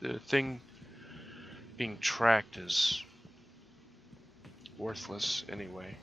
the thing being tracked is worthless anyway.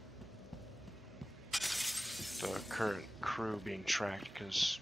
The current crew being tracked because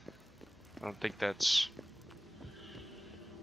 I don't think that's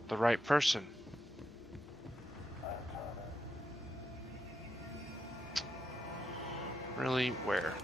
the right person. Really? Where?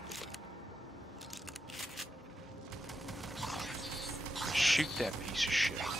Shoot that piece of shit.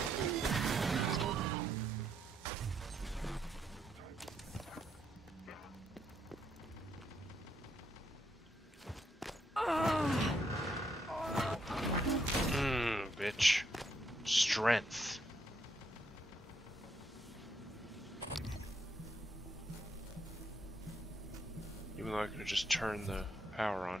Turned the power on.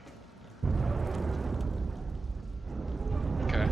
Okay.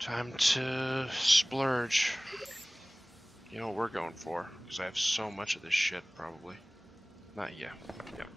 Time to splurge. You know what we're going for, because I have so much of this shit, probably. Not yet. Yep.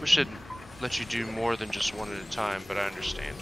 Wish it'd let you do more than just one at a time, but I understand.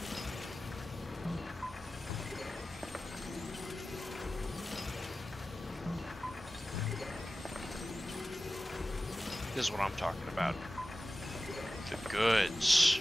This is what I'm talking about. The goods.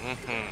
Mm-hmm.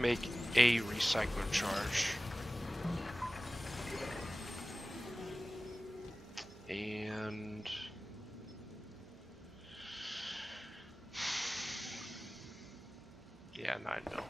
Make a recycler charge. And yeah, nine mil.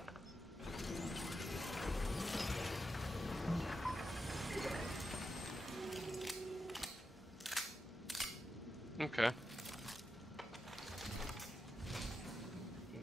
Okay.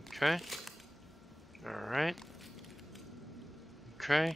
Okay. Alright. Okay.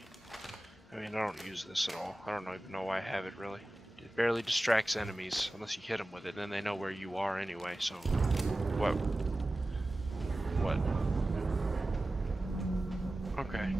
I mean, I don't use this at all. I don't even know why I have it, really. It barely distracts enemies, unless you hit them with it, then they know where you are anyway, so... What? What? Okay.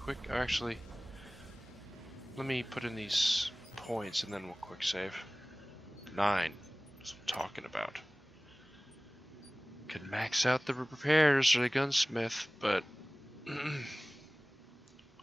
Quick, actually... Let me put in these points, and then we'll quick save. Nine. That's what I'm talking about. Could max out the repairs or the gunsmith, but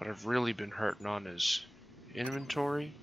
what I've really been hurting on is inventory.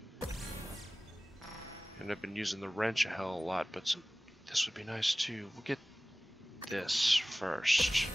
And I've been using the wrench a hell a lot, but some, this would be nice too. We'll get this first.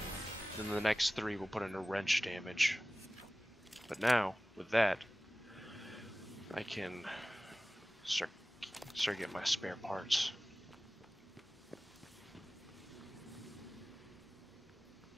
Then the next three we'll put into wrench damage. But now, with that, I can start start getting my spare parts.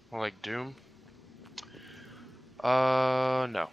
Like Doom? Uh, no.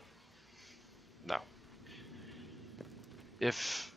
No. If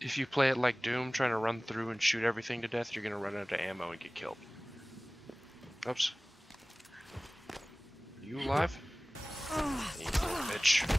if you play it like Doom, trying to run through and shoot everything to death, you're gonna run out of ammo and get killed. Oops. Are you alive? You little bitch.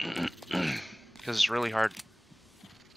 Because it's really hard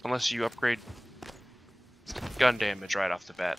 unless you upgrade gun damage right off the bat.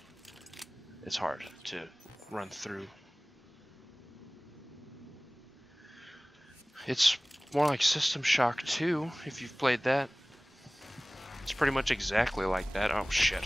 It's hard to run through. It's more like System Shock 2, if you've played that. It's pretty much exactly like that. Oh, shit.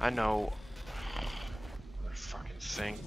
I know. What fucking thing.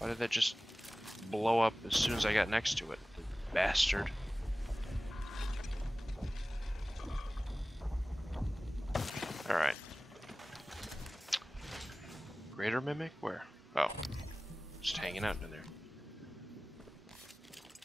Why did that just blow up as soon as I got next to it? The bastard. Alright. Greater Mimic? Where? Oh. Just hanging out in there.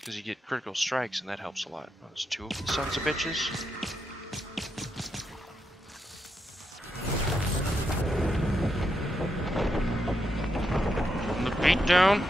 Because you get critical strikes and that helps a lot. Oh, there's two of the sons of bitches. tank down.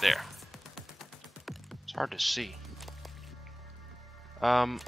There. It's hard to see. Um.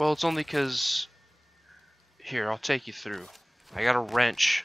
Well, it's only because... Here, I'll take you through. I got a wrench.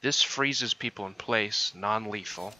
This freezes people in place, non-lethal.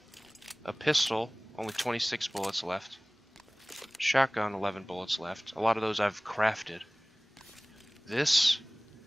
A pistol, only 26 bullets left. Shotgun, 11 bullets left. A lot of those I've crafted. This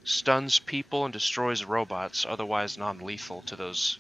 stuns people and destroys robots, otherwise non-lethal to those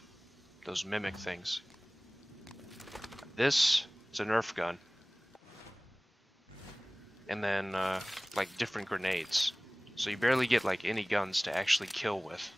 those mimic things. This is a Nerf gun. And then, uh, like, different grenades. So you barely get, like, any guns to actually kill with.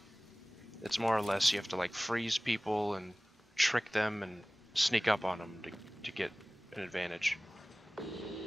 It's more or less you have to, like, freeze people and trick them and sneak up on them to, to get an advantage.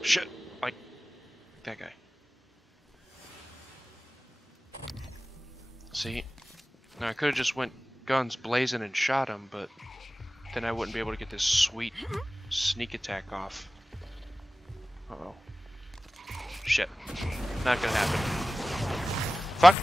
Shit! Like, that guy. See? Now I could have just went guns blazing and shot him, but then I wouldn't be able to get this sweet sneak attack off. Uh oh Shit. Not gonna happen. Fuck!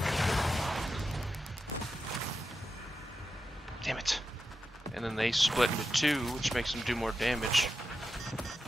Damn it. And then they split into two, which makes them do more damage.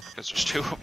Because there's two of them.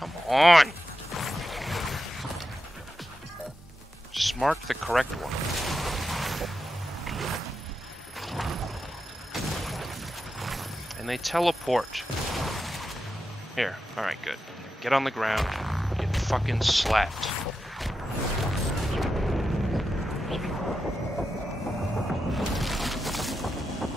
Come on! Just mark the correct one. And they teleport. Here, alright, good. Get on the ground. Get fucking slapped.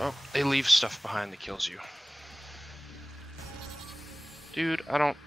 Oh, they leave stuff behind that kills you. Dude, I don't...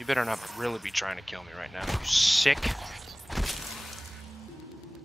You better not really be trying to kill me right now. You sick?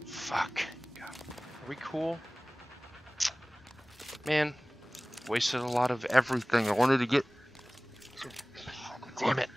Fuck. God. Are we cool? Man, wasted a lot of everything. I wanted to get... Damn it.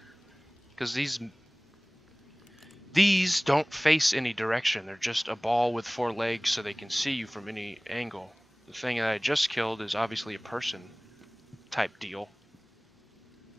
Because these... These don't face any direction. They're just a ball with four legs so they can see you from any angle. The thing that I just killed is obviously a person type deal.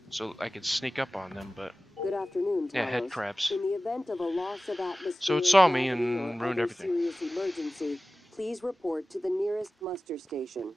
So I could sneak up on them, but Good afternoon, yeah, head crabs. In the event of a loss of atmosphere, So it saw me and ruined everything. Serious emergency. Please report to the nearest muster station.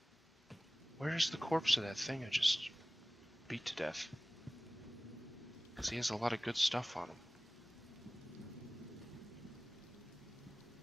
Where's the corpse of that thing I just beat to death? Because he has a lot of good stuff on him.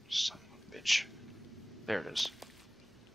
Son of a bitch. There it is.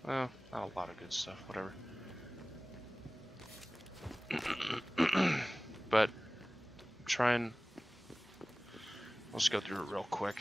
Well, not a lot of good stuff, whatever. but, try and... Let's go through it real quick.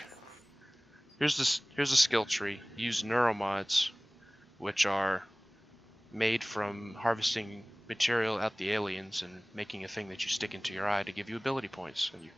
Here's this. Here's a skill tree. Use neuromods, which are made from harvesting material out the aliens and making a thing that you stick into your eye to give you ability points. And you,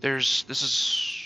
there's this is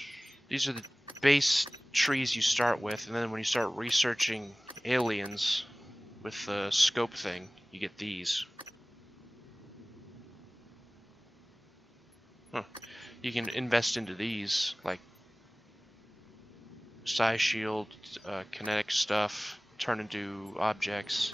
these are the base trees you start with, and then when you start researching aliens with the scope thing, you get these. Huh. You can invest into these, like psi shield, uh, kinetic stuff, turn into objects,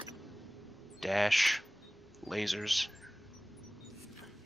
dash, lasers.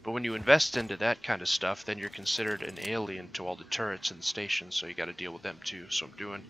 But when you invest into that kind of stuff, then you're considered an alien to all the turrets in the station, so you gotta deal with them too, so I'm doing...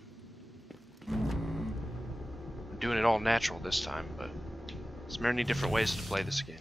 I'm doing it all natural this time, but there's many different ways to play this game.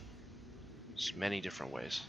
There's many different ways.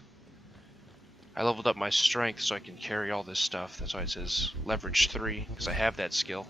I leveled up my strength so I can carry all this stuff, that's why it says leverage 3, because I have that skill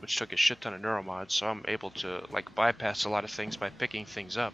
which took a shit ton of neuromods, so I'm able to like bypass a lot of things by picking things up.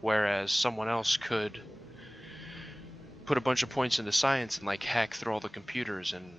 Whereas someone else could put a bunch of points into science and like hack through all the computers and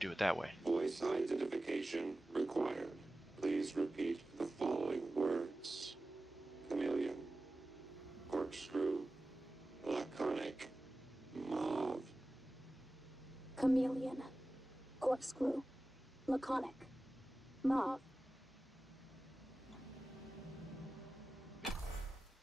do it that way. Voice identification required. Please repeat the following words. Chameleon. Corkscrew. Laconic. Mauve. Chameleon, corkscrew, laconic,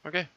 Okay.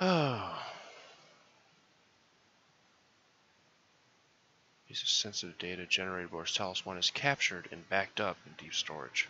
Oh. Piece of sensitive data generated by Talos 1 is captured and backed up in deep storage.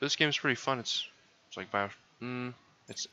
This game is pretty fun. It's, it's like Bio... Mm, it's,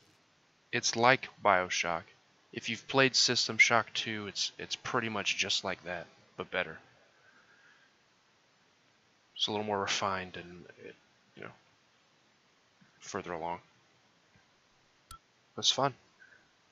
it's like Bioshock. If you've played System Shock 2, it's it's pretty much just like that, but better. It's a little more refined and it, you know further along. It's fun.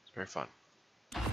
It's very fun. Director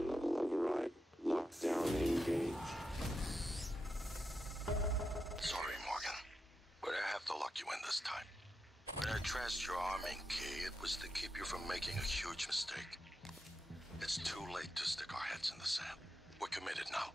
level override. Lockdown engaged. Sorry, Morgan, but I have to lock you in this time. When I trashed your arming key, it was to keep you from making a huge mistake. It's too late to stick our heads in the sand. We're committed now.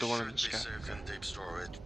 The one should the be sky? safe in deep storage.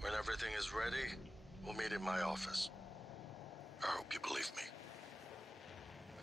When everything is ready, we'll meet in my office. I hope you believe me.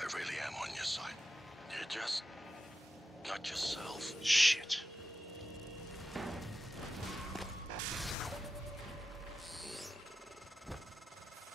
I really am on your side. You're just not yourself. Shit.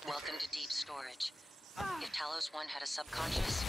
Welcome to deep storage. If Talos 1 had a subconscious,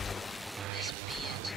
this would be it.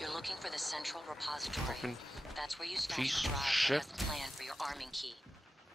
You're looking for the central repository. Fucking That's where you piece stash of the drive shit. that has the plan for your arming key.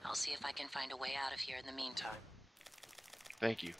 I'll see if I can find a way out of here in the meantime. Thank you.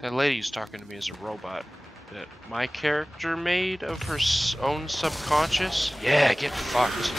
That lady's talking to me as a robot that my character made of her own subconscious. Yeah, get fucked.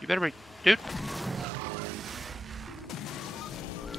You better be, dude.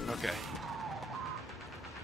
Okay.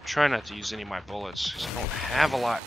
Try not to use any of my bullets because I don't have a lot.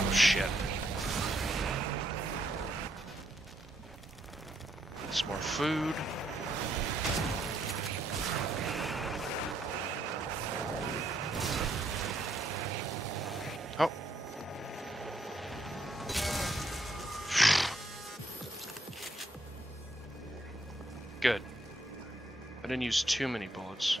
Too many bullets.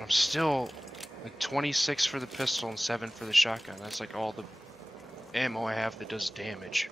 I'm still like 26 for the pistol and 7 for the shotgun. That's like all the ammo I have that does damage.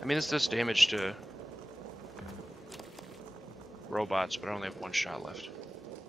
I mean, this does damage to robots, but I only have one shot left.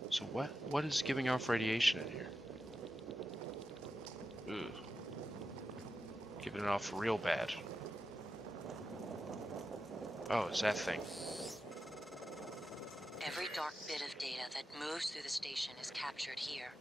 So what? What is giving off radiation in here? Giving it off real bad. Oh, it's that thing. Every dark bit of data that moves through the station is captured here.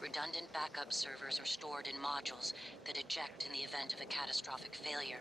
Redundant backup servers are stored in modules that eject in the event of a catastrophic failure.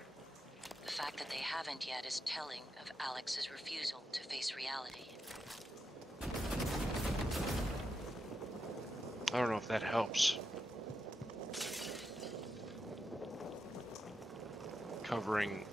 The fact that they haven't yet is telling of Alex's refusal to face reality. I don't know if that helps. Covering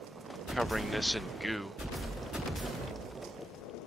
covering this in goo.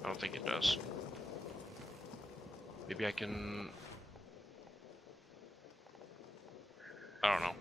I don't think it does. Maybe I can I don't know.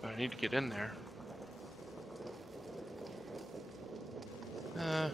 But I need to get in there. Uh,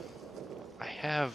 I have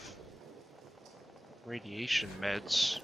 radiation meds,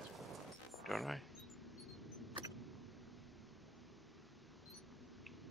don't I?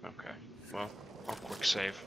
Okay, well, I'll quick save.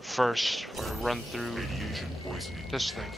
First, we're gonna run through this thing.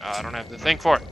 Uh, I don't have the thing for it.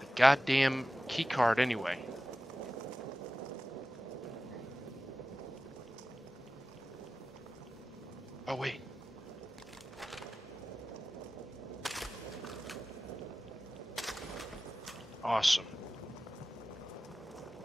The goddamn key card anyway. Oh wait. Awesome.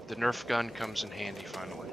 The Nerf gun comes in handy finally.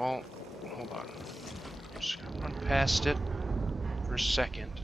Well, hold on. I'm just gonna run past it for a second.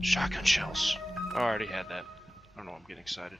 Shotgun shells. Oh, I already had that. I don't know, I'm getting excited.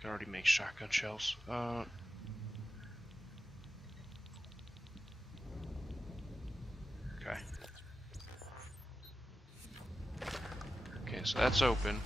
Can already make shotgun shells. Uh, Okay. so that's open.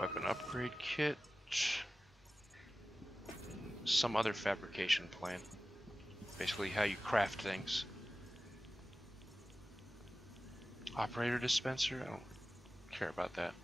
Weapon upgrade kit. Some other fabrication plan. Basically how you craft things. Operator dispenser? I don't care about that.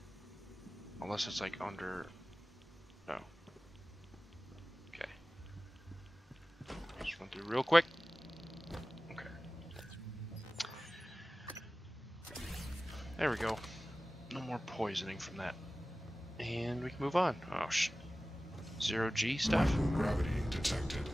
Unless it's like under... No. Okay. Just run through real quick. Okay. There we go. No more poisoning from that. And we can move on. Oh, sh Zero G stuff? Gravity detected.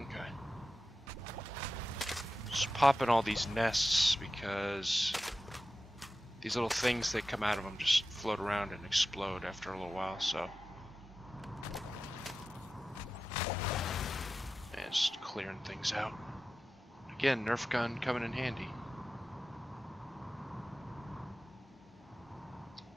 Okay. Just popping all these nests because these little things that come out of them just float around and explode after a little while, so. And just clearing things out. Again, Nerf gun coming in handy.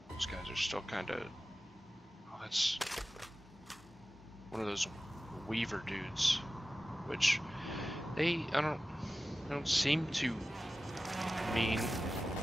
Those guys are still kind of. Oh, that's one of those Weaver dudes, which they I don't they don't seem to mean.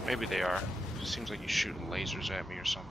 Maybe they are. It seems like he's shooting lasers at me or something.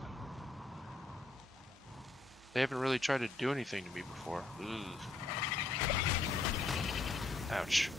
They haven't really tried to do anything to me before. Ugh. Ouch.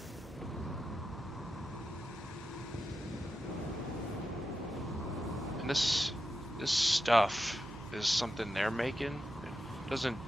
And this this stuff is something they're making. It doesn't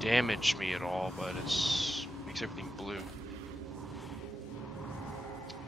damage me at all, but it's makes everything blue.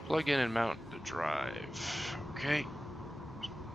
Plug in and mount the drive. Okay.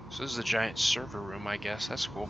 So this is the giant server room, I guess. That's cool.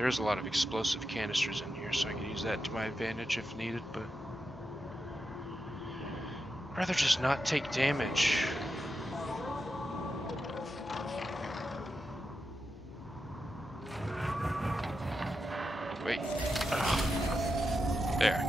There is a lot of explosive canisters in here, so I can use that to my advantage if needed, but... I'd rather just not take damage. Wait. There.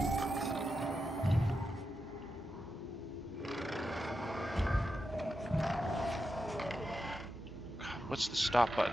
What's the stop button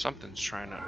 Something's trying to...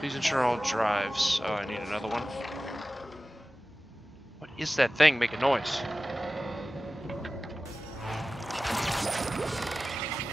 Please ensure all drives. Oh, I need another one. What is that thing making noise?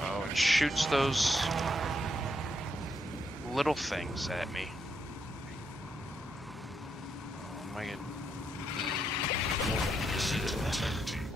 Oh, it shoots those little things at me. Oh my god.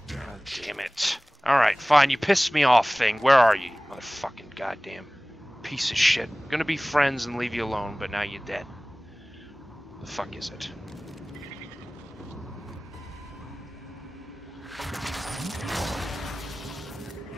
God oh, damn it. Alright, fine, you pissed me off, thing. Where are you? Motherfucking goddamn piece of shit. Gonna be friends and leave you alone, but now you're dead. The fuck is it?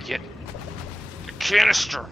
Get the canister!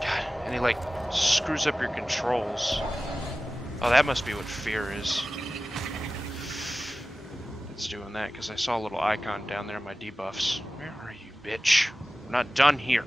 God, and he like screws up your controls. Oh, that must be what fear is. Doing that because I saw a little icon down there in my debuffs. Where are you, bitch? I'm not done here.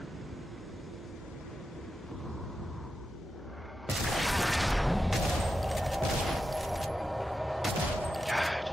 God.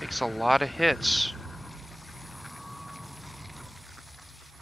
Takes a lot of hits.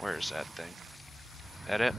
Where's that thing? That it?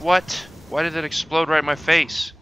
What? Why did it explode right in my face?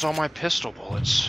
Goes all my pistol bullets.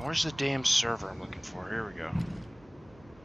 Where's the damn server I'm looking for? Here we go.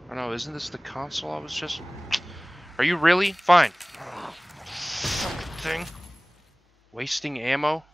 Oh no, isn't this the console I was just... Are you really? Fine. Fucking thing. Wasting ammo?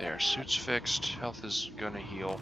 There, suit's fixed. Health is gonna heal.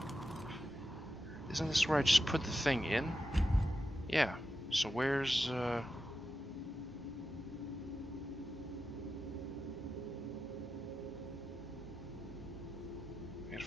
Isn't this where I just put the thing in? Yeah. So where's, uh...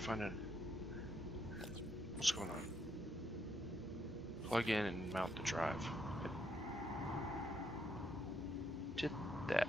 I find it. What's going on? Plug in and mount the drive. Did that.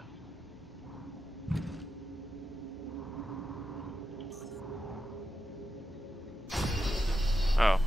Oh.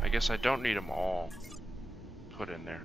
I guess I don't need them all put in there.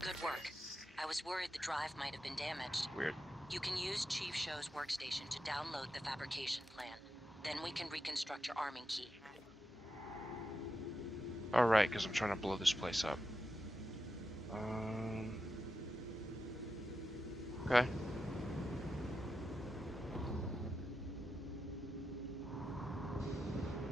Good work. I was worried the drive might have been damaged. Weird. You can use Chief Sho's workstation to download the fabrication plan. Then we can reconstruct your arming key. Alright, because I'm trying to blow this place up. Um. Okay.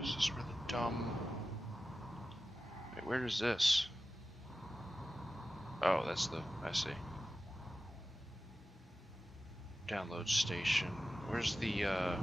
This is really dumb. Wait, where is this? Oh, that's the. I see. Download station. Where's the, uh.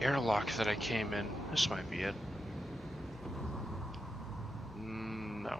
Airlock that I came in? This might be it. Mm, no.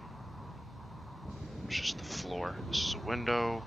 It's just the floor. This is a window.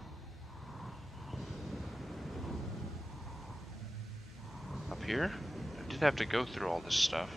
Up here? I did have to go through all this stuff.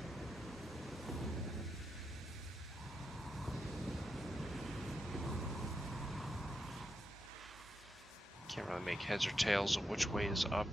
Can't really make heads or tails of which way is up.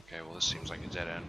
Okay, well this seems like a dead end.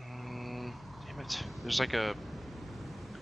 Mm, damn it. There's like a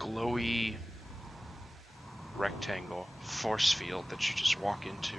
glowy rectangle force field that you just walk into.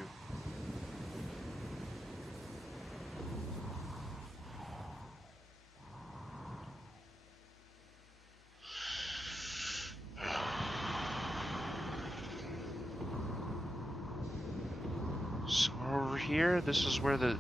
So over here, this is where the...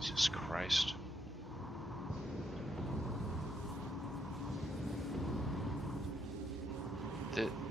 Jesus Christ.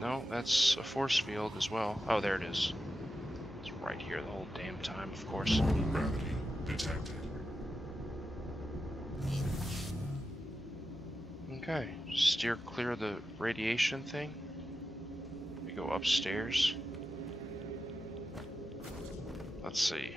No, that's a force field as well. Oh, there it is. It's right here the whole damn time, of course. Gravity detected. Okay, steer clear of the radiation thing. We go upstairs. Let's see.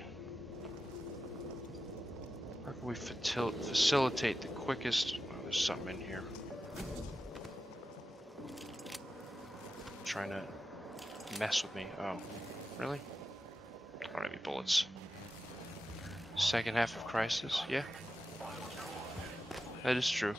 How can we facilitate the quickest? Oh, there's something in here. Trying to mess with me. Oh, really? I don't have any bullets. Second half of Crisis? Yeah. That is true.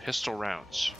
Pistol rounds.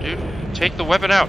Dude, take the weapon out.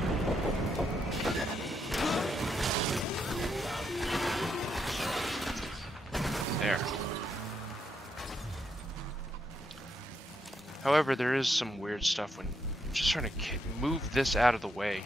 There. However, there is some weird stuff when I'm just trying to move this out of the way.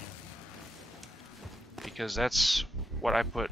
Because that's what I put,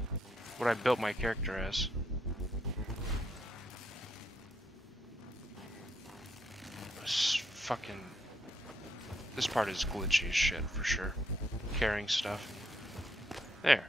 what I built my character as. This fucking, this part is glitchy as shit for sure. Carrying stuff. There.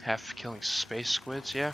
Half killing space squids, yeah.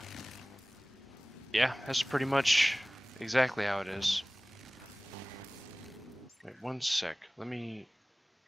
Yeah, that's pretty much exactly how it is. One sec. Let me...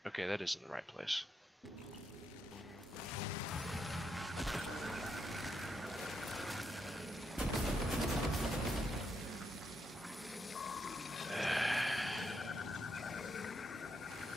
Okay, that is in the right place.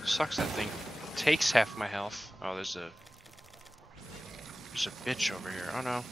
Sucks that thing takes half my health. Oh, there's a... There's a bitch over here. Oh no.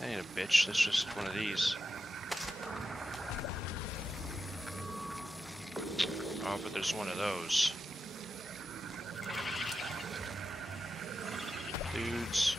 I ain't a bitch, that's just one of these. Oh, but there's one of those. Dudes.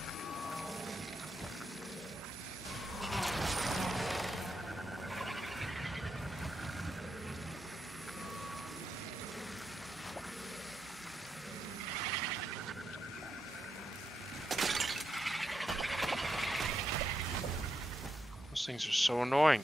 Those things are so annoying.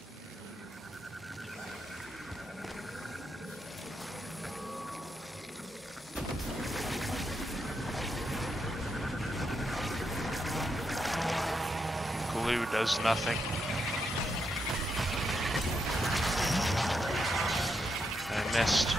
Glue does nothing. I missed.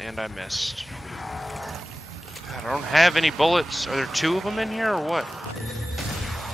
And I missed. God, I don't have any bullets. Are there two of them in here or what?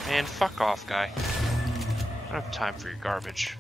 Man, fuck off, guy. I don't have time for your garbage.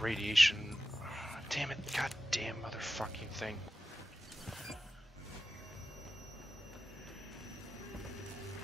Radiation. Damn it, goddamn motherfucking thing.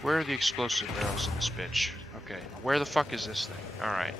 Where are the explosive barrels in this bitch? Okay, where the fuck is this thing? Alright.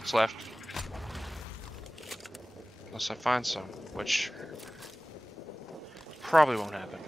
Bullets left. Unless I find some, which probably won't happen.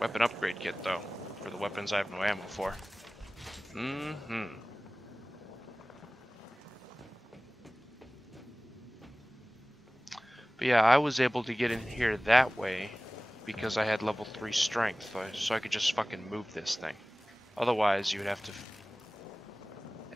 Weapon upgrade kit, though, for the weapons I have no ammo for. Mm-hmm. But yeah, I was able to get in here that way because I had level 3 strength, uh, so I could just fucking move this thing. Otherwise, you would have to...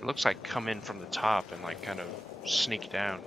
It looks like come in from the top and like kind of sneak down.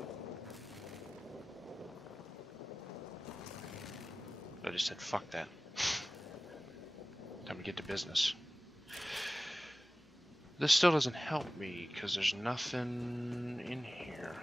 I just said, fuck that. Time to get to business. This still doesn't help me, because there's nothing in here.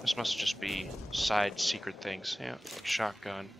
This must just be side secret things. Yeah, shotgun.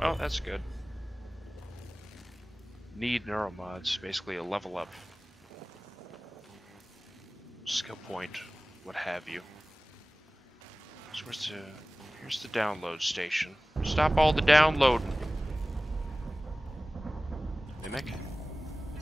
Oh, that's good. Need neuromods, basically a level up. Skill point, what have you. So where's the... Here's the download station. Stop all the downloading! Mimic?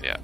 Yeah.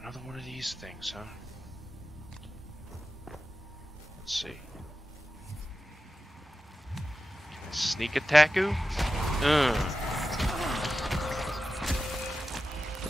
Another one of these things, huh? Let's see. Can I sneak attack you? Uh.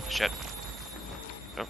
Shit. Nope.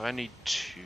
So I need two.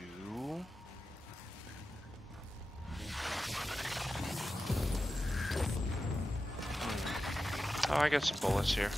Hmm. Oh, I got some bullets here.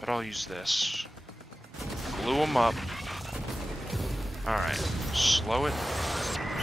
But I'll use this. Glue them up. Alright. Slow it.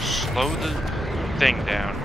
Slow the thing down.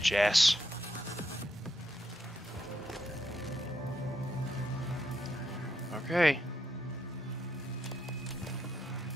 Bitch ass. Okay.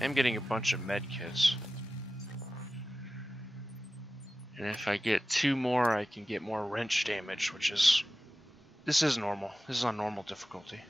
I'm getting a bunch of med kits. And if I get two more, I can get more wrench damage, which is... This is normal. This is on normal difficulty.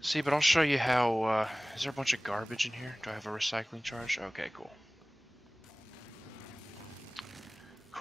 See, but I'll show you how... Uh, is there a bunch of garbage in here? Do I have a recycling charge? Okay, cool.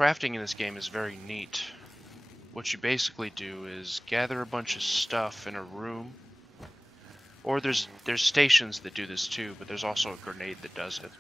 Crafting in this game is very neat. What you basically do is gather a bunch of stuff in a room. Or there's there's stations that do this too, but there's also a grenade that does it.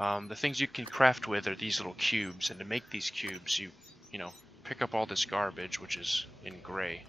Um, the things you can craft with are these little cubes, and to make these cubes, you, you know, pick up all this garbage, which is in gray,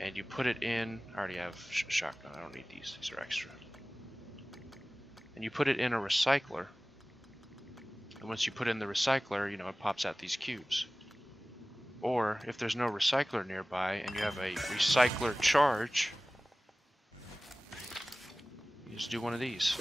and you put it in. I already have sh shotgun. I don't need these. These are extra. And you put it in a recycler. And once you put in the recycler, you know, it pops out these cubes. Or if there's no recycler nearby and you have a recycler charge, you just do one of these.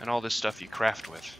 And all this stuff you craft with.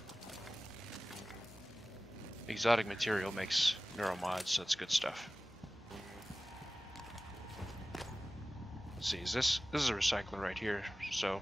Exotic material makes neuromods, so that's good stuff. See, is this this is a recycler right here, so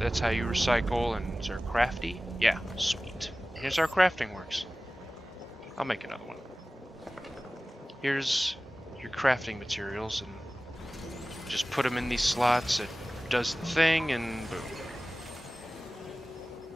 that's how you recycle and is there crafty? Yeah, sweet. Here's how crafting works. I'll make another one. Here's your crafting materials and just put them in these slots, it does the thing and boom.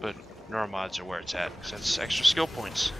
But neuromods are where it's at, because that's extra skill points.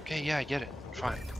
Okay, yeah, I get it. Fine.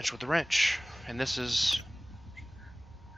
Damage with the wrench. And this is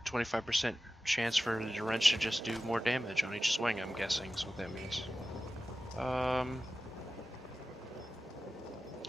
25% chance for the wrench to just do more damage on each swing, I'm guessing is what that means. Um,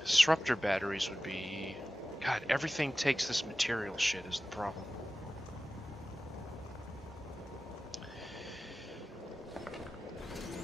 disruptor batteries would be... God, everything takes this material shit is the problem.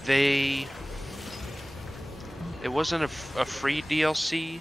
They... It wasn't a, a free DLC,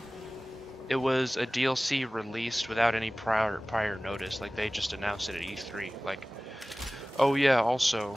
it was a DLC released without any prior prior notice. Like they just announced it at E3. Like, oh yeah, also,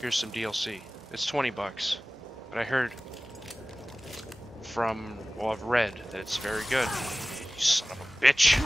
here's some DLC. It's 20 bucks, but I heard from, well, I've read that it's very good. You son of a bitch.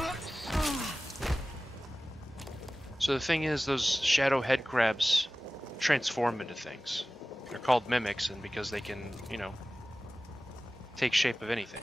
So the thing is, those shadow head crabs transform into things. They're called mimics, and because they can, you know, take shape of anything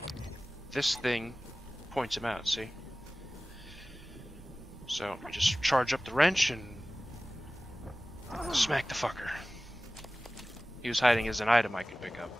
this thing points him out, see? So, we just charge up the wrench and smack the fucker. He was hiding as an item I could pick up.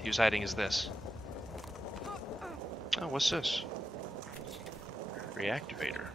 He was hiding as this. Oh, what's this? Reactivator.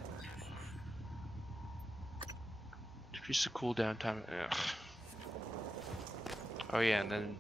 Decrease the cooldown time. Ugh. Oh yeah, and then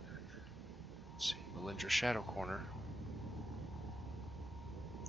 see, Melindra Shadow Corner.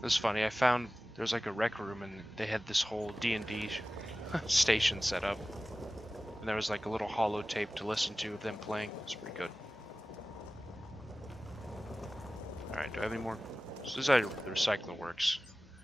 It was funny. I found there was like a rec room and they had this whole D&D station set up. And there was like a little hollow tape to listen to of them playing. It's pretty good. Alright, do I have any more? So this is how the recycling works.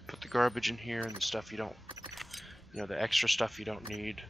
Put the garbage in here and the stuff you don't, you know, the extra stuff you don't need.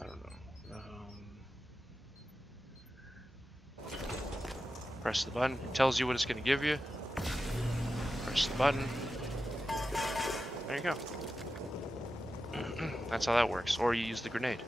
I don't know. Um, press the button. It tells you what it's going to give you. Press the button. There you go. That's how that works. Or you use the grenade.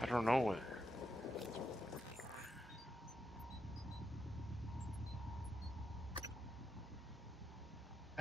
I don't know what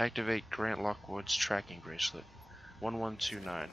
Activate Grant Lockwood's tracking bracelet. 1129.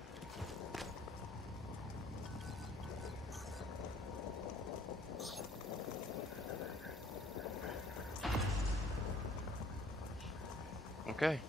Okay.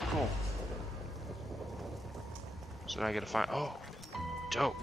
Cool. So now I gotta find. Oh, dope.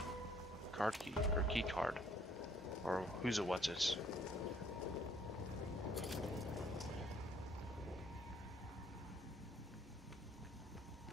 Card key or key card, or who's it? What's it?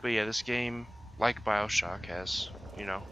But yeah, this game, like Bioshock, has, you know,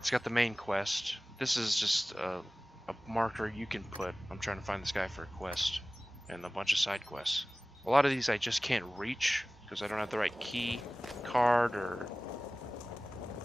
it's got the main quest. This is just a, a marker you can put. I'm trying to find this guy for a quest. And a bunch of side quests. A lot of these I just can't reach because I don't have the right key card or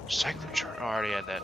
cycler chart. Oh, I already had that.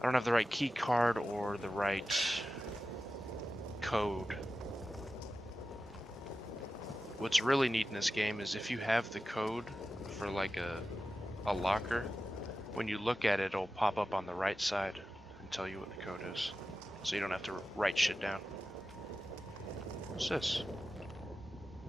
I don't have the right key card or the right code. What's really neat in this game is if you have the code for like a, a locker, when you look at it, it'll pop up on the right side and tell you what the code is. So you don't have to write shit down. What's this?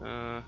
Uh,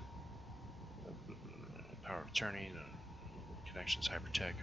power of attorney, the connections, hypertech,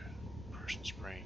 person's brain,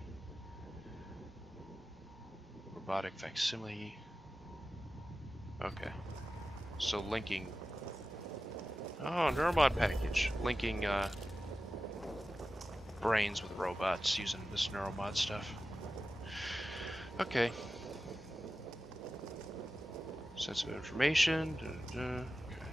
robotic facsimile. Okay, so linking. Oh, neuromod package, linking uh, brains with robots using this neuromod stuff. Okay. Sensitive information. Da. Okay.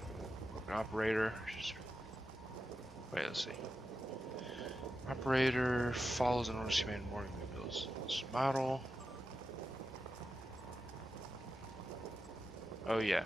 Operator. Wait, let's see. Operator follows an order to command Morgan builds this model. Oh yeah,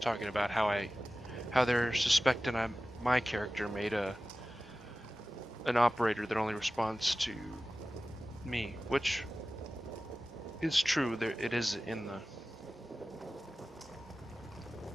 talking about how I, how they're suspecting I, my character made a, an operator that only responds to me, which is true. There, it is in the.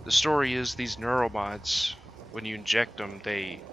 The story is these neuromods, when you inject them, they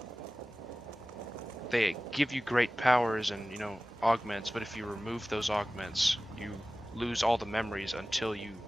they give you great powers and you know augments. But if you remove those augments, you lose all the memories until you,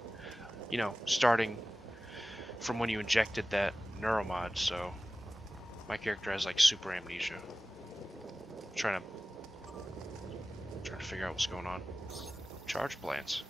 you know, starting from when you injected that neuromod. So my character has like super amnesia. trying to trying to figure out what's going on. Charge plants.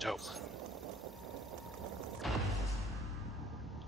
Dope.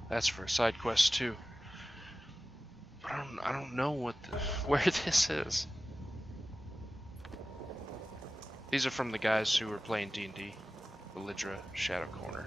That's for a side quest too. But I don't I don't know what the, where this is. These are from the guys who were playing D&D. Belidra Shadow Corner.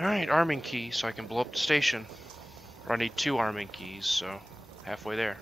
Alright, arming key, so I can blow up the station. Or I need two arming keys, so halfway there.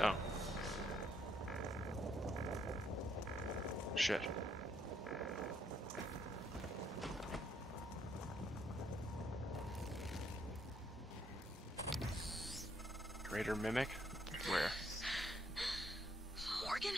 Oh. Shit. Greater Mimic? Where? Morgan?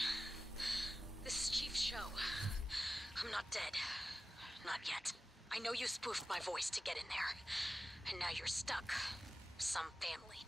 Show. I'm not dead. Not yet. I know you spoofed my voice to get in there. And now you're stuck. Some family.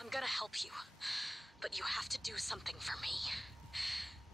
I'm gonna help you. But you have to do something for me.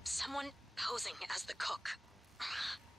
Someone posing as the cook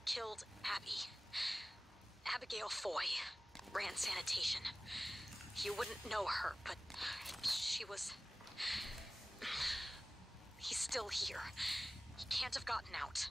killed Abby. Abigail Foy ran sanitation. You wouldn't know her, but she was. He's still here. Can't have gotten out.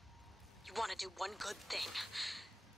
You want to do one good thing.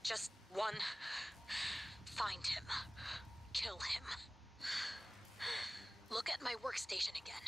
Just one. Find him. Kill him. Look at my workstation again.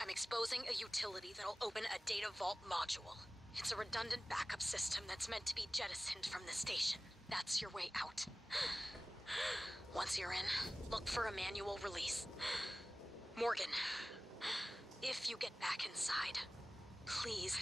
I'm exposing a utility that'll open a data vault module. It's a redundant backup system that's meant to be jettisoned from the station. That's your way out. Once you're in, look for a manual release. Morgan, if you get back inside, please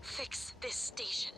fix this station.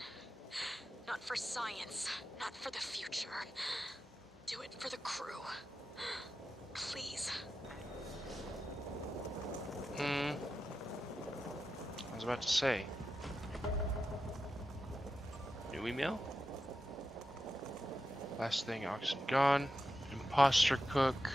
Not for science, not for the future. Do it for the crew. Please. Hmm. I was about to say. New email? Last thing, oxen gone. Imposter cook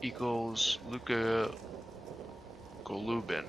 equals Luka Golubkin.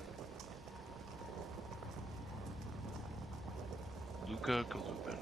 Luka Golubkin.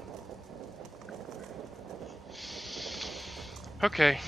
Okay.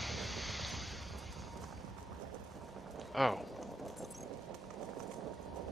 Oh.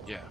Yeah.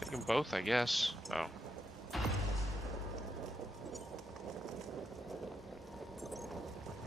Take them both, I guess. Oh.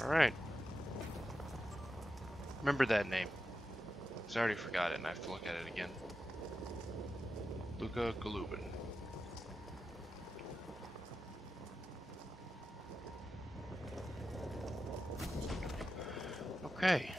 Alright. Remember that name. Because I already forgot it and I have to look at it again. Luka Golubkin. Okay.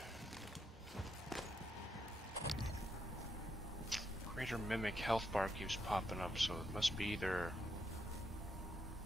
Greater Mimic health bar keeps popping up, so it must be either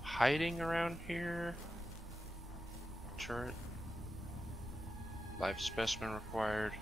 hiding around here? Turret. Life specimen required.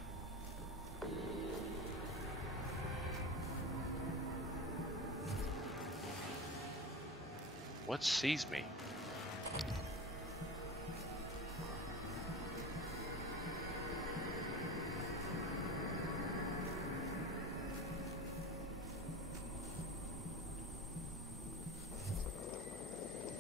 What sees me?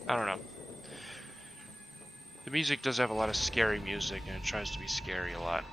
I don't know. The music does have a lot of scary music, and it tries to be scary a lot.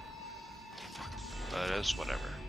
But it's whatever.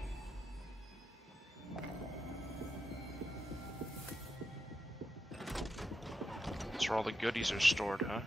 Where all the goodies are stored, huh?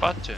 Button.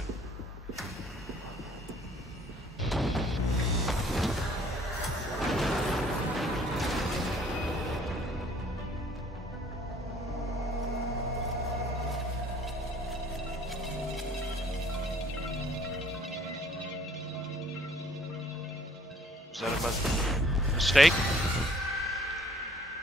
Was uh, that a mistake?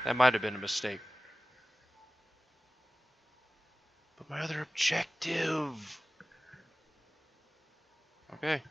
That might have been a mistake. But my other objective. Okay.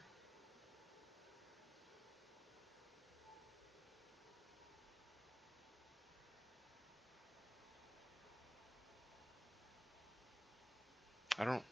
I don't.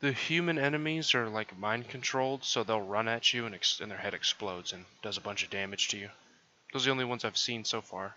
The human enemies are like mind controlled, so they'll run at you and, ex- and their head explodes and does a bunch of damage to you. Those are the only ones I've seen so far.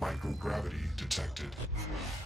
Microgravity detected.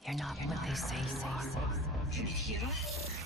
You're not what they say you are.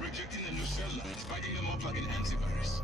Rejecting the new cell line, spiking them up like an antivirus.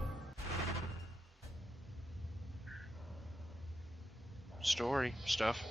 Story stuff.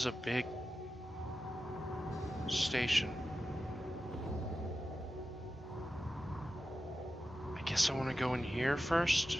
Is a big station. I guess I want to go in here first.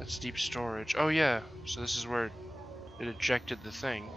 That's deep storage. Oh yeah, so this is where it ejected the thing.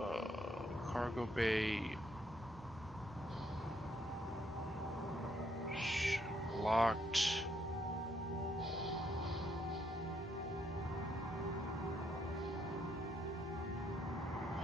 Uh, cargo bay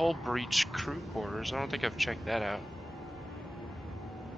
Hull breach crew quarters. I don't think I've checked that out.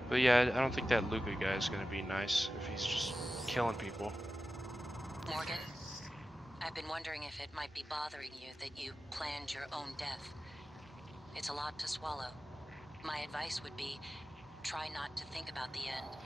But yeah, I don't think that Luka guy is gonna be nice if he's just killing people. Morgan, I've been wondering if it might be bothering you that you planned your own death. It's a lot to swallow. My advice would be try not to think about the end.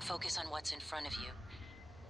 Focus on what's in front of you,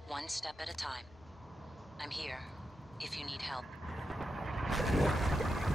one step at a time. I'm here if you need help.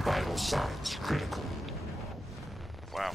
Vital signs critical. Wow.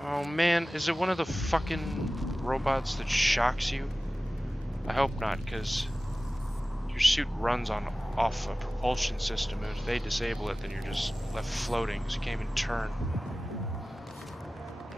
Oh man, is it one of the fucking robots that shocks you? I hope not, because your suit runs on off a propulsion system, and if they disable it, then you're just left floating, so you can't even turn.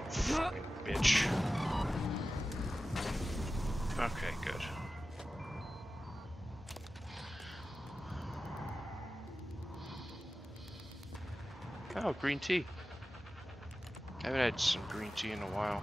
Fucking bitch. Okay, good. Oh, green tea. I haven't had some green tea in a while.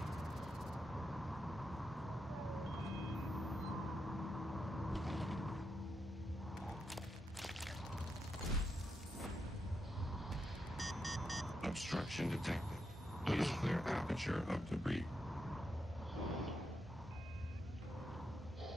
Obstruction detected. Please clear aperture of debris.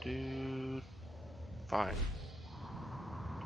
dude. Fine.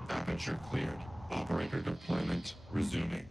Aperture cleared. Operator deployment resuming.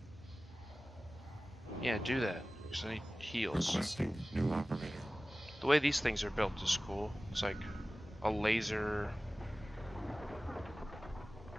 Yeah, do that. Because I need heals. Requesting new operator. The way these things are built is cool. It's like a laser.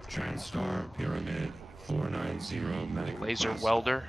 Transtar Pyramid 490 medical Laser welder.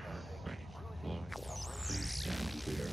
Ready. Deploy. Please stand clear.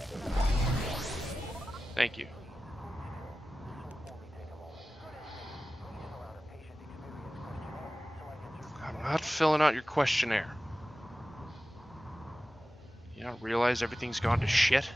Thank you. I'm not filling out your questionnaire. Don't realize everything's gone to shit?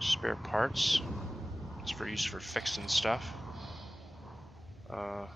Spare parts. It's for use for fixing stuff. Uh,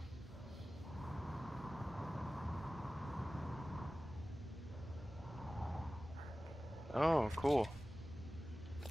oh, cool.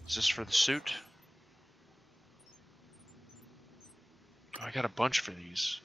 Is this for the suit? Oh, I got a bunch for these.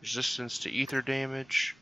Resistance to ether damage.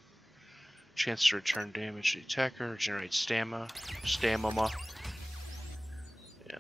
Chance to return damage to the attacker. Generate stamina. Stamina. Yeah.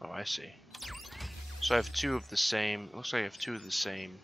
Oh, I see. So I have two of the same. Looks like I have two of the same.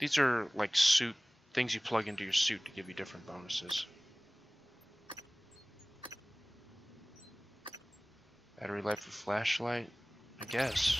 These are like suit things you plug into your suit to give you different bonuses. Battery life for flashlight? I guess.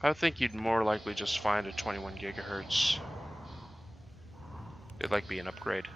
I think you'd more likely just find a 21 gigahertz. It'd like be an upgrade.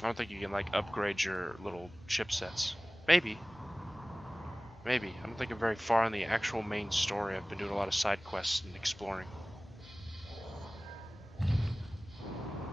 I don't think you can like upgrade your little chipsets. Maybe. Maybe. I don't think I'm very far in the actual main story. I've been doing a lot of side quests and exploring.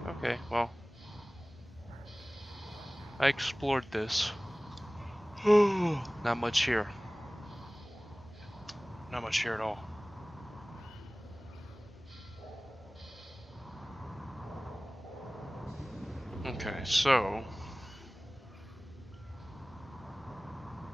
Okay, well. I explored this. Not much here. Not much here at all. Okay, so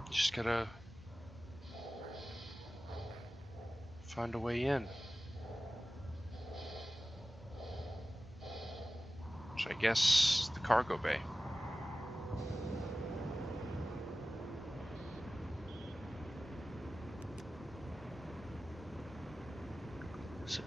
just gotta find a way in. So I guess the cargo bay.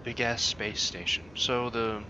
Big ass space station. So the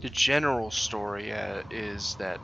the general story uh, is that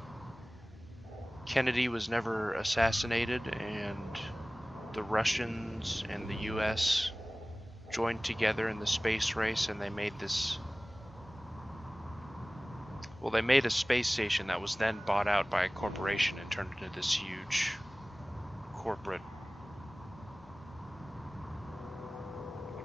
Kennedy was never assassinated and the Russians and the US joined together in the space race and they made this well they made a space station that was then bought out by a corporation and turned into this huge corporate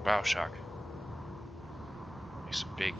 Bioshock. It's a big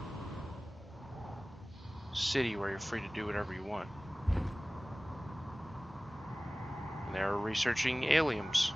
city where you're free to do whatever you want. And they're researching aliens.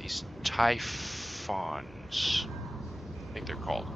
These Typhons, I think they're called.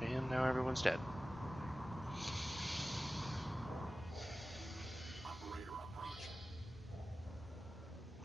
And now everyone's dead.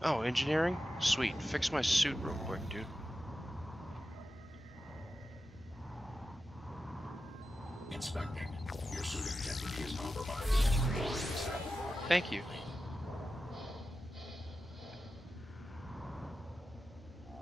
Oh, engineering? Sweet. Fix my suit real quick, dude. Inspecting. Your suit integrity is compromised. Thank you.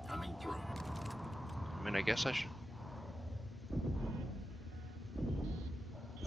Coming through. I mean, I guess I should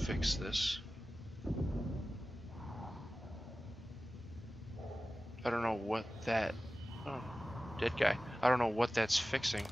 fix this. I don't know what that. Oh, dead guy. I don't know what that's fixing.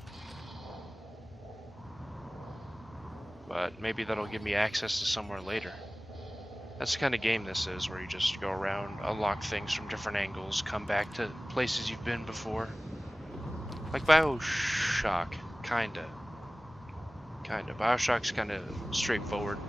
But maybe that'll give me access to somewhere later. That's the kind of game this is, where you just go around, unlock things from different angles, come back to places you've been before. Like Bioshock, kinda. Kinda. Bioshock's kinda straightforward.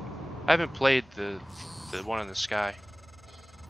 I haven't played the the one in the sky.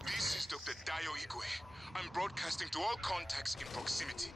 This is Dr. Dayo Igwe. I'm broadcasting to all contacts in proximity.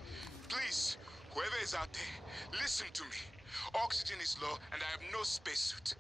Please, whoever is out there, listen to me. Oxygen is low and I have no spacesuit.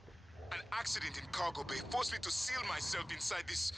An accident in cargo bay forced me to seal myself inside this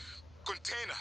container.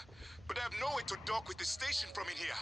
But I have nowhere to dock with the station from in here.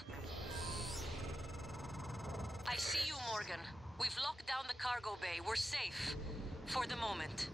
I see you, Morgan. We've locked down the cargo bay. We're safe. For the moment.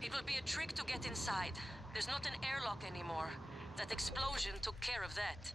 It will be a trick to get inside. There's not an airlock anymore. That explosion took care of that.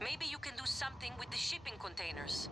Maybe you can do something with the shipping containers.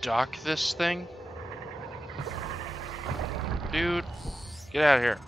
Dock this thing? Dude, get out of here.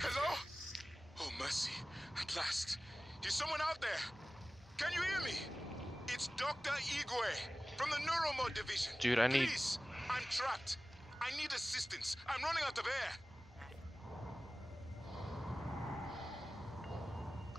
Hello? Oh, mercy. At last. Is someone out there? Can you hear me? It's Dr. Igwe from the Neuromod Division. Dude, I need- Please, I'm trapped. I need assistance. I'm running out of air.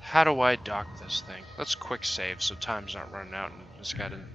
How do I dock this thing? Let's quick save so time's not running out and this guy didn't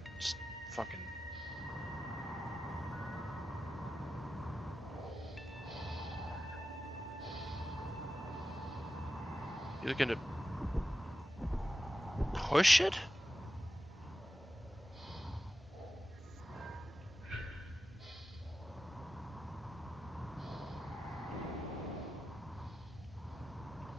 fucking. You're looking to push it?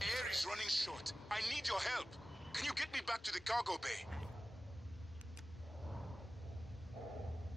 Air is running short. I need your help. Can you get me back to the cargo bay?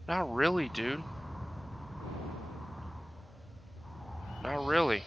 Not really, dude. Not really.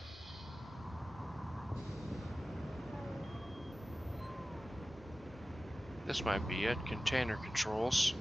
This might be it. Container controls.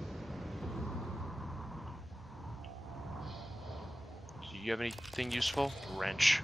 Do you have anything useful? Wrench.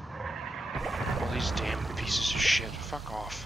All these damn pieces of shit. Fuck off.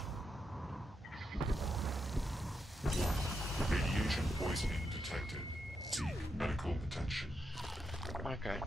Radiation poisoning detected. Seek medical attention. Okay.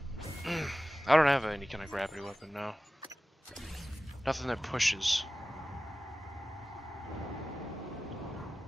I don't have any kind of gravity weapon now. Nothing that pushes.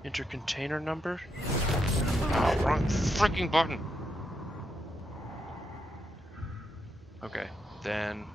Enter container number? Oh, wrong freaking button. Okay, then.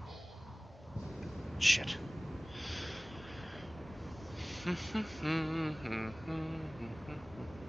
Shit.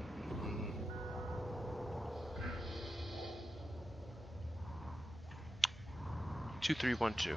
Two three one two.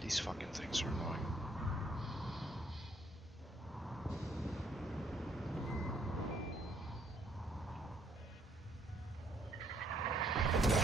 These fucking things are annoying.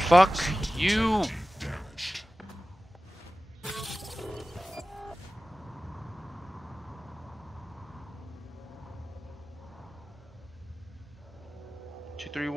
Fuck you!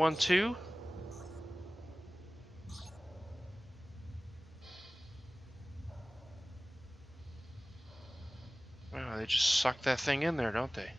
One two. Wow, they just suck that thing in there, don't they?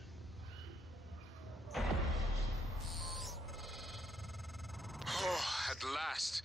Oh, at last.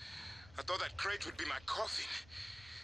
I thought that crate would be my coffin.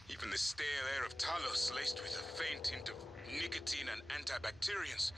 Even the stale air of Talos laced with a faint hint of nicotine and antibacterians.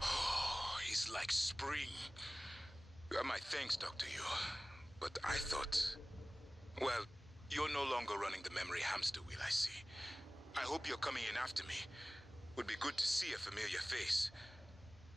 Oh, he's like spring. You have my thanks, Dr. Yu. But I thought... Well, you're no longer running the memory hamster wheel, I see. I hope you're coming in after me. Would be good to see a familiar face.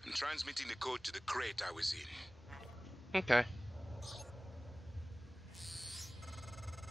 I'm transmitting the code to the crate I was in. Okay.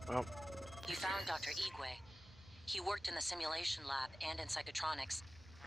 Well, You found Dr. Igwe. He worked in the simulation lab and in psychotronics.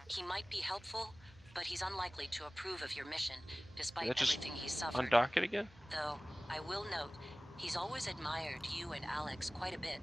He might be helpful, but he's unlikely to approve of your mission, despite that just everything he's suffered. undock it again? Though, I will note, he's always admired you and Alex quite a bit.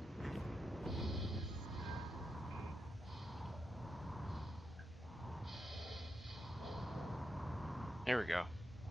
There we go.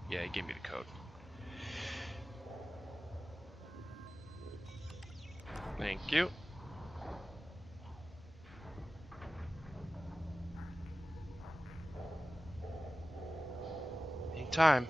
Yeah, he gave me the code. Thank you. Anytime.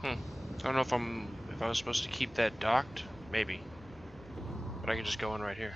Hmm. I don't know if I'm if I was supposed to keep that docked. Maybe. But I can just go in right here.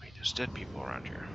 Wait, there's dead people around here.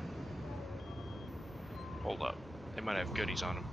Hold up. They might have goodies on them.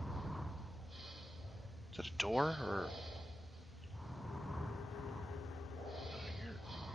Is that a door or?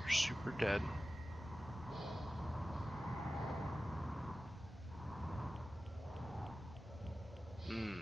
you're super dead. Hmm.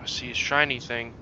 I see a shiny thing.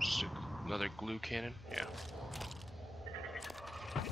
Just another glue cannon? Yeah.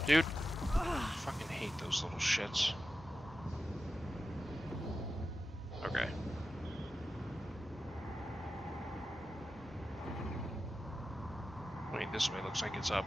Dude, I fucking hate those little shits. Okay. Wait, this way looks like it's up.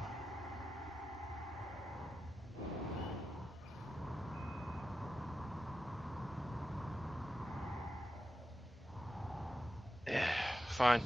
Yeah, fine.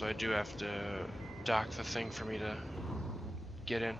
So I do have to dock the thing for me to get in.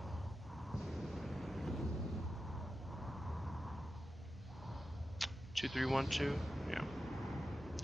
Two three one two? Yeah.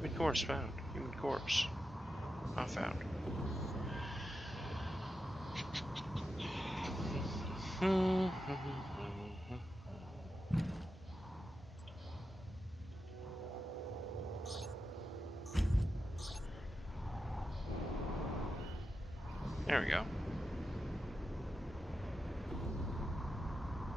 Human corpse found. Human corpse. Not found. Hmm. There we go.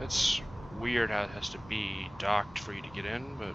It's weird how it has to be docked for you to get in, but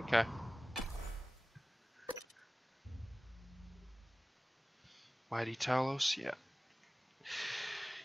okay. Mighty Talos, yeah.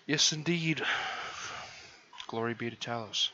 Yes, indeed. Glory be to Talos.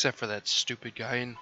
Except for that stupid guy in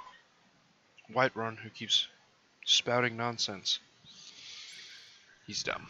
Whiterun who keeps spouting nonsense. He's dumb.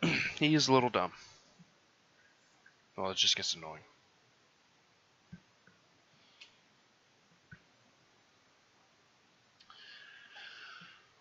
he is a little dumb. Well, it just gets annoying.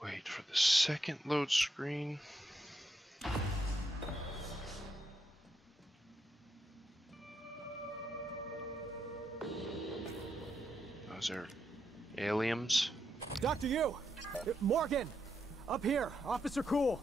Wait for the second load screen. Those are aliens. Dr. Yu! Morgan! Up here, Officer Cool.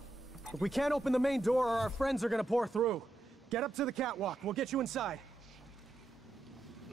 If We can't open the main door or our friends are gonna pour through. Get up to the catwalk, we'll get you inside.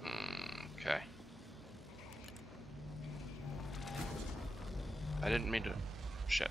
Hmm, okay. I didn't mean to. Shit.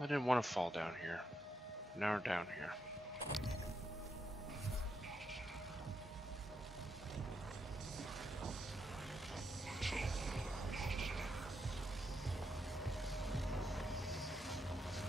I didn't want to fall down here. Now we're down here.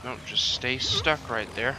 No, just stay stuck right there.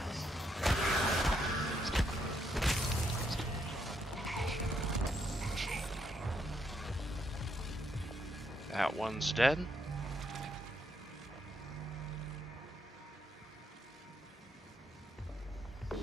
That one's dead. I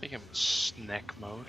think I'm in snack mode.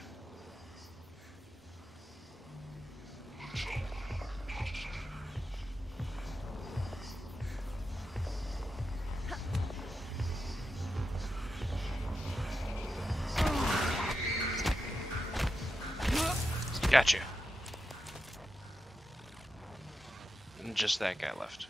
Just that guy left.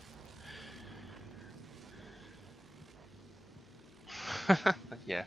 yeah.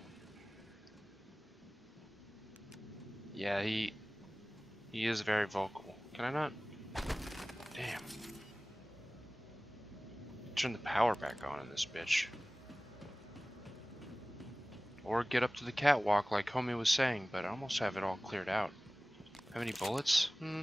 Yeah, he he is very vocal. Can I not? Damn. Turn the power back on in this bitch. Or get up to the catwalk like Homie was saying, but I almost have it all cleared out. Have any bullets? Hmm.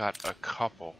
Got a couple.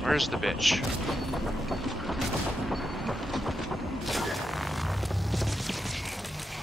Where's the bitch?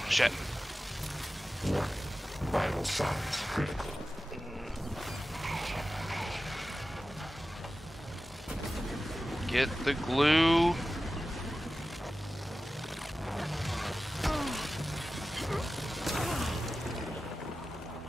Shit. The glue.